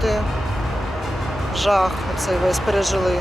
прильоти, жах оцей весь пережили.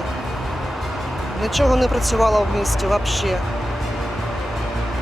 Нічого не працювало в місті взагалі.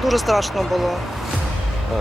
Дуже страшно було.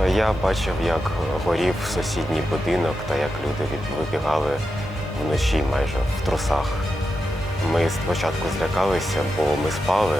Е, Я бачив, як горів сусідній будинок та як люди вибігали вночі майже в трусах. Ми спочатку злякалися, бо ми спали.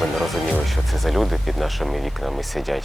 Ми не розуміли, що це за люди під нашими вікнами сидять.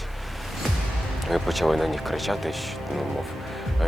Ми почали на них кричати, що, ну, мов,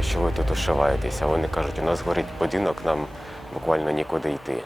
що ви тут ошиваєтесь? А вони кажуть, у нас горить будинок, нам буквально нікуди йти.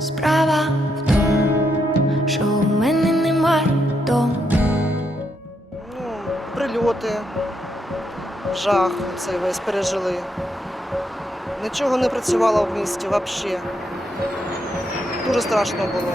Справа в тому, що у мене немає дому. Ну, прильоти, жах цей весь пережили. Нічого не працювало в місті взагалі. Дуже страшно було.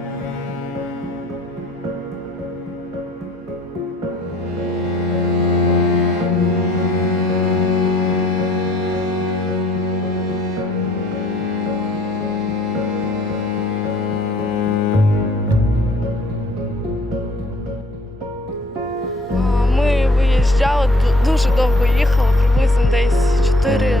Виїжджали, дуже довго їхала, приблизно десь 4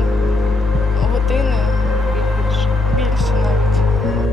години, більше навіть.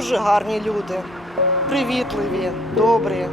Дуже гарні люди, привітливі, добрі,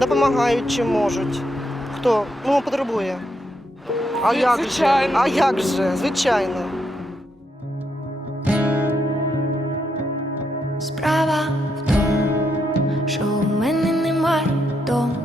допомагають чим можуть. Хто ну, потребує. А як же? А як же? Звичайно. Справа в тому, що у мене немає дому.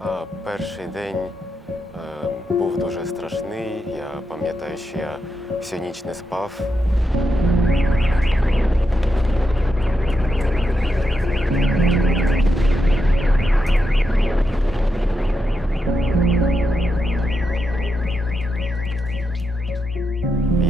А перший день е, був дуже страшний. Я пам'ятаю, що я всю ніч не спав.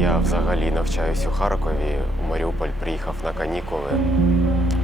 Я взагалі навчаюсь у Харкові. У Маріуполь приїхав на канікули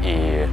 і е,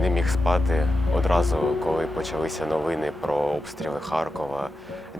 не міг спати одразу, коли почалися новини про обстріли Харкова,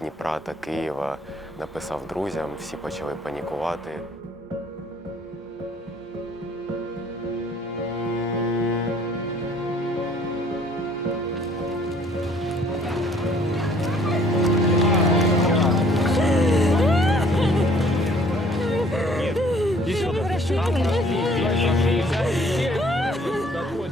Дніпра та Києва. Написав друзям, всі почали панікувати.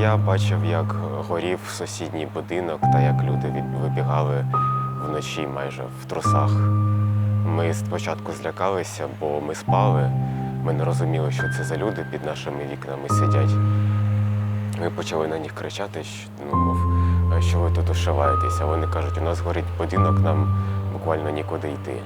Я бачив, як горів сусідній будинок та як люди вибігали вночі майже в трусах. Ми спочатку злякалися, бо ми спали. Ми не розуміли, що це за люди під нашими вікнами сидять. Ми почали на них кричати, що, ну, мов, що ви тут ошиваєтесь? А вони кажуть, у нас горить будинок, нам буквально нікуди йти.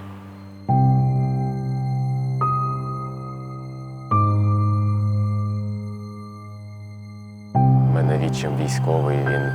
Мене відчим військовий, він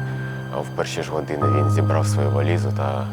в перші ж години він зібрав свою валізу та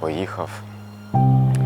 поїхав.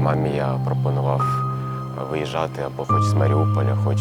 Мамі я пропонував виїжджати або хоч з Маріуполя, хоч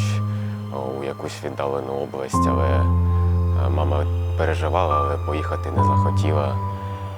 у якусь віддалену область, але е, мама переживала, але поїхати не захотіла.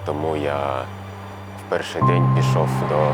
Тому я в перший день пішов до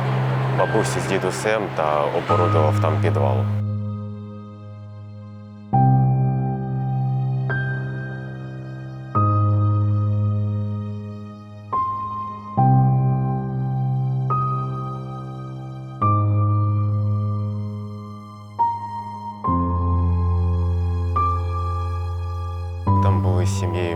бабусі з дідусем та оборудував там підвал.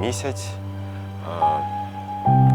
Місяць.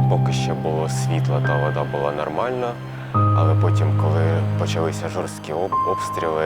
Поки ще було світло та вода була нормальна. Але потім, коли почалися жорсткі обстріли,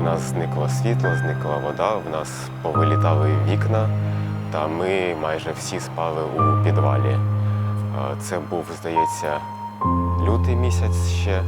в нас зникло світло, зникла вода, в нас повилітали вікна, та ми майже всі спали у підвалі. Це був, здається, лютий місяць ще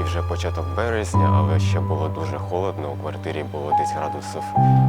і вже початок березня, але ще було дуже холодно. У квартирі було десь градусів,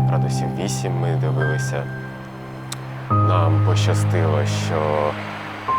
градусів 8 ми дивилися. Нам пощастило, що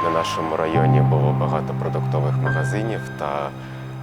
на нашому районі було багато продуктових магазинів, та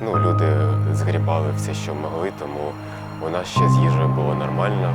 ну, люди згрібали все, що могли, тому у нас ще з їжею було нормально.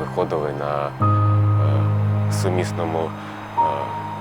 Виходили на е, сумісному е,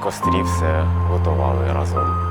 кострі, все готували разом.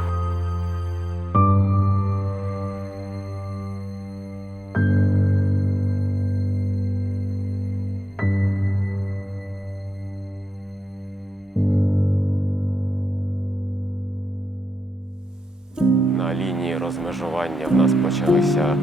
Розмежування в нас почалися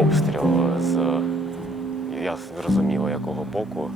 обстріли з я зрозуміло якого боку.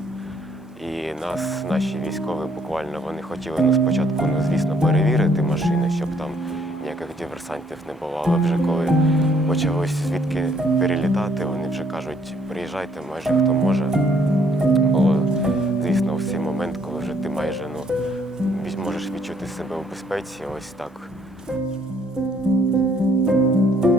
І нас, наші військові, буквально вони хотіли ну, спочатку, ну, звісно, перевірити машини, щоб там ніяких диверсантів не було. Але вже коли почалось звідки перелітати, вони вже кажуть, приїжджайте майже хто може. Було, звісно, в цей момент, коли вже ти майже ну, можеш відчути себе у безпеці, ось так.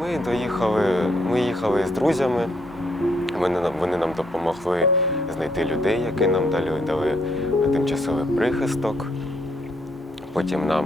Ми доїхали, ми їхали з друзями. Вони нам, вони нам допомогли знайти людей, які нам дали, дали тимчасовий прихисток. Потім нам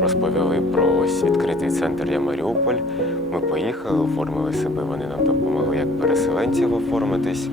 розповіли про ось відкритий центр Я Маріуполь. Ми поїхали, оформили себе, вони нам допомогли як переселенців оформитись.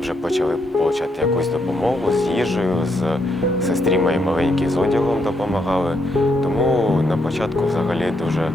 Вже почали отримати якусь допомогу з їжею, з сестрі моїй маленькій з одягом допомагали. Тому на початку взагалі дуже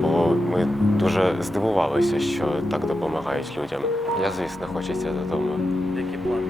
було, ми дуже здивувалися, що так допомагають людям. Я, звісно, хочеться додому. Які плани?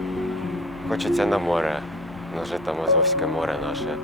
Хочеться на море, на жито Азовське море наше.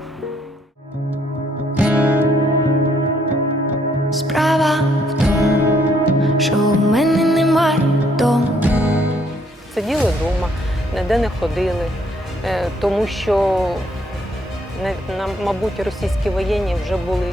Справа в тому, що у мене немає дому. Сиділи вдома, ніде не ходили, е, тому що, мабуть, російські воєнні вже були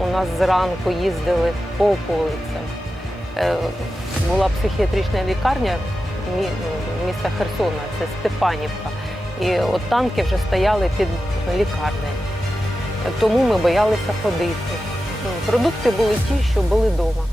у нас зранку їздили по околицям. Е, була психіатрична лікарня міста Херсона, це Степанівка. І от танки вже стояли під лікарнею. Тому ми боялися ходити. Ну, продукти були ті, що були вдома.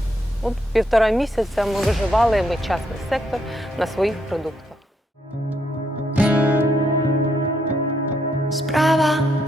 От півтора місяця ми виживали, ми частний сектор на своїх продуктах. Справа